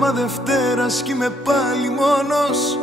Ακόμα Δευτέρας κι είμαι πάλι μόνος.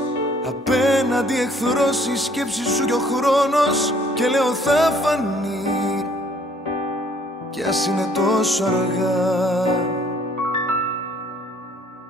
Απέναντι εχθρός η σκέψη σου και ο χρόνος. Και λέω θα φανεί Κι ας είναι τόσο αργά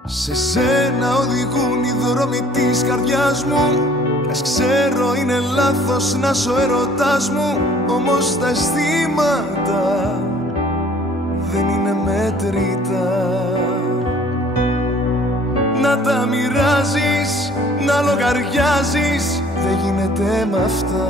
Σε σένα οδηγούν οι δρόμοι της καρδιάς μου. Κι ας ξέρω είναι λάθος να σου ερωτάς μου. Όμως τα αισθήματα δεν είναι μέτρητα. Να τα μοιράζεις, να λογαριάζεις Δεν γίνεται με αυτά.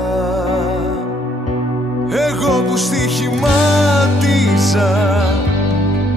Εγώ που στοιχημάτισα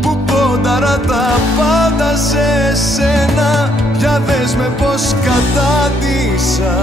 Που πόνταρα τα πάντα σε σένα Για δες με πως κατάντησα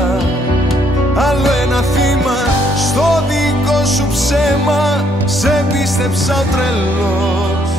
Σε πίστεψα ο τρελός.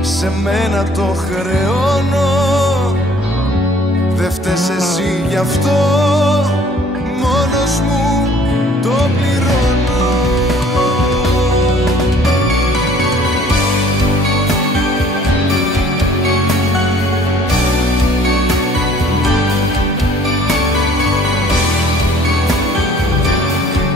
Σε μένα το χρεώνω. Δε φταίς εσύ γι' αυτό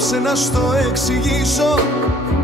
απόψε να στο εξηγήσω.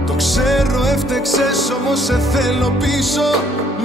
Το ξέρω έφτεξες όμως σε θέλω πίσω.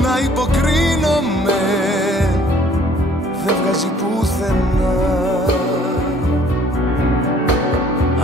Να υποκρίνομαι. Δεν βγάζει πουθενά.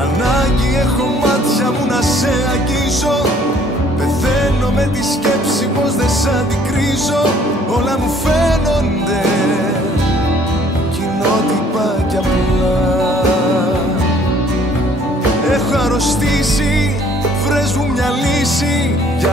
Ανάγκη έχω μάτια μου να σε αγγίσω Πεθαίνω με τη σκέψη πως δεν σ' αντικρίζω. Όλα μου φαίνονται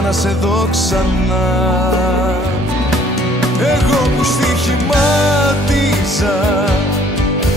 να σε δω ξανά. Εγώ που στοιχημάτιζα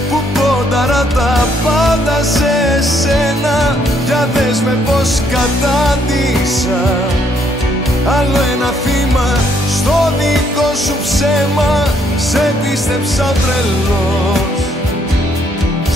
που πόνταρα τα πάντα σε σένα για δες με πως κατάντησα. Άλλο ένα θύμα στο δικό σου ψέμα Σε πίστεψα ο τρελός.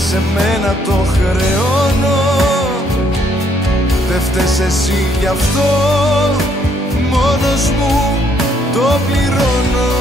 Σε μένα το χρεώνω. Δε φταίς εσύ γι' αυτό Μόνος μου το πληρώνω.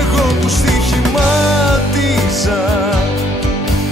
Εγώ που στοιχημάτιζα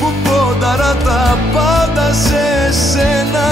Που πόνταρα τα πάντα σε σένα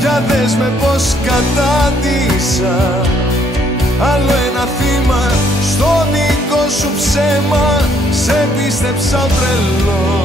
Για δες με πως κατάντησα. Άλλο ένα θύμα στο δικό σου ψέμα Σε πίστεψα ο τρελός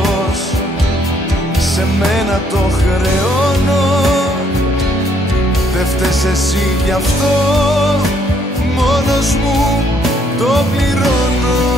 Σε μένα το χρεώνω. Δε φταίς εσύ γι' αυτό. Μόνος μου το πληρώνω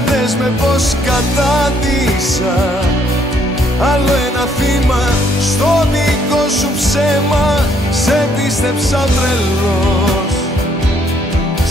σένα Για δες με πως κατάντησα. Άλλο ένα θύμα στο δικό σου ψέμα. Σε πίστεψα ο τρελός.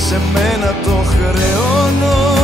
Σε μένα το χρεώνω.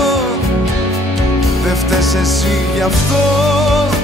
Δε φταίς εσύ γι' αυτό